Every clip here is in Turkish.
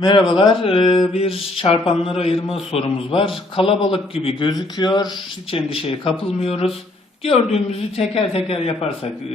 Merhabalar, ee, bir çarpanları ayırma sorumuz var. Kalabalık gibi gözüküyor, hiç endişeye kapılmıyoruz. Gördüğümüzü teker teker yaparsak, e,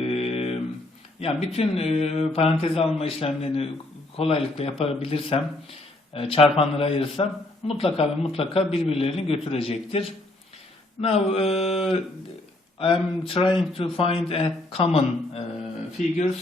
yani bütün e, parantez alma işlemlerini kolaylıkla yapabilirsem, e, çarpanları ayırırsam mutlaka ve mutlaka birbirlerini götürecektir. Now, I'm trying to find a common figures.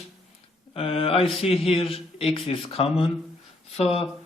I see here x is common. So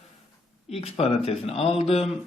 x parantezini aldım.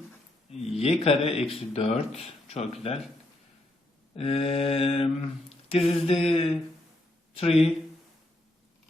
y kare eksi 4. Çok güzel. Um, this is the 3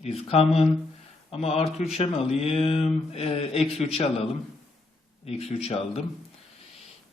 is common. Ama artı 3'e mi alayım? Ee, eksi 3'e alalım. Eksi 3 aldım.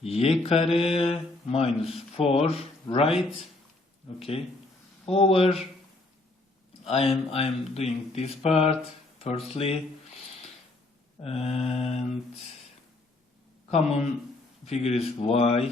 y kare minus 4 right. Okay. Over I am I am doing this part firstly and common figure is y.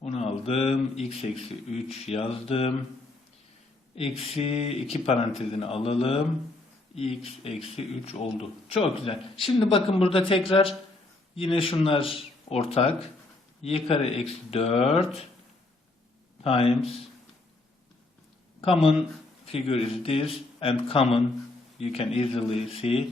Onu aldım x eksi 3 yazdım. Eksi 2 parantezini alalım. X eksi 3 oldu. Çok güzel. Şimdi bakın burada tekrar yine şunlar ortak. Y kare eksi 4 times common figure is this and common you can easily see.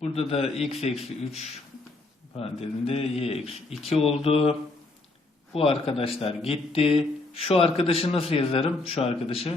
Burada da x eksi 3 parantezinde y eksi 2 oldu. Bu arkadaşlar gitti. Şu arkadaşı nasıl yazarım? Şu arkadaşı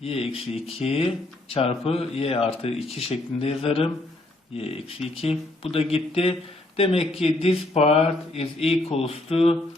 y eksi 2 çarpı y artı 2 şeklinde yazarım. y eksi 2. Bu da gitti. Demek ki this part is equals to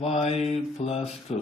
y plus 2.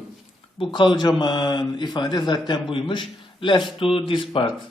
Bu kocaman ifade zaten buymuş. Let's do this part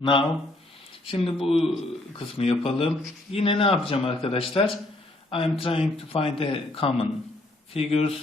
now. Şimdi bu kısmı yapalım. Yine ne yapacağım arkadaşlar? I'm trying to find a common figures.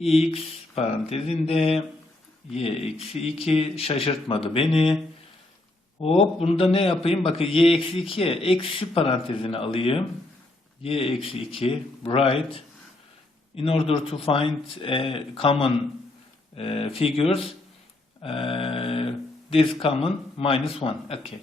x parantezinde y eksi 2 şaşırtmadı beni. Hop bunda ne yapayım? Bakın y eksi 2'ye eksi parantezini alayım. y eksi 2 right. In order to find a common uh, figures, uh, this common minus 1. Okay.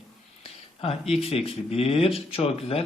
Ha, x eksi 1. Çok güzel.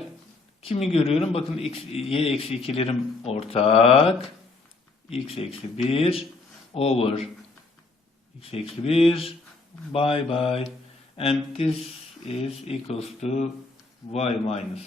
Kimi görüyorum? Bakın x, y eksi 2'lerim ortak. x eksi 1 over x eksi 1 bye bye and this is equals to y minus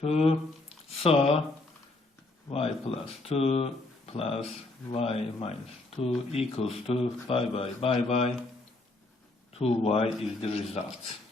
2 so y plus 2 plus y minus 2 equals to bye bye bye bye 2y is the result.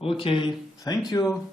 Okay, thank you.